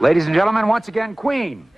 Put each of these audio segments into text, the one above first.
Ladies and gentlemen, once again, Queen.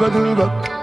ba dul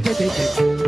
did, hey hey.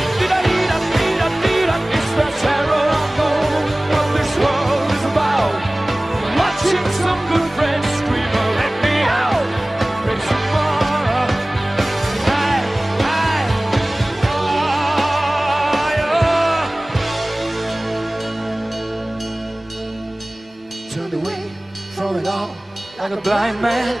like a blind man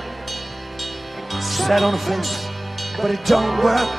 Sat on a fence, but it don't work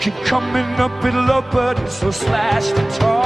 Keep coming up, it'll it's so slash and torn.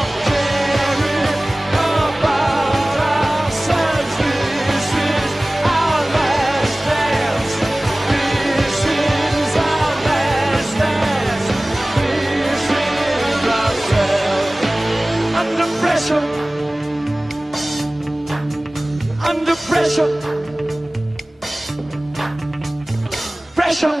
special.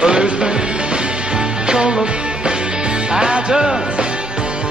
There's I just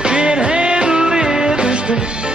can't handle it.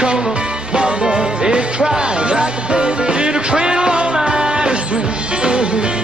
Come on, it cries like a baby in cradle all night.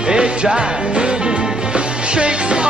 It jives, shakes.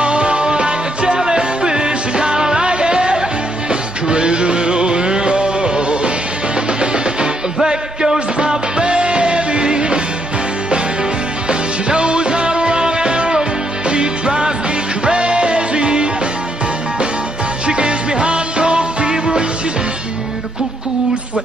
cool, cool sweat.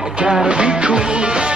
I gotta be cool.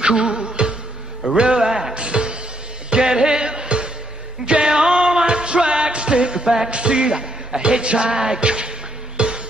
cool, relax, get in, get on my tracks, take a back seat, a hitchhike,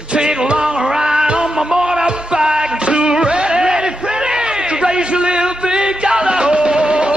take a long ride on my motorbike, too ready, ready, ready to raise your little big dollar.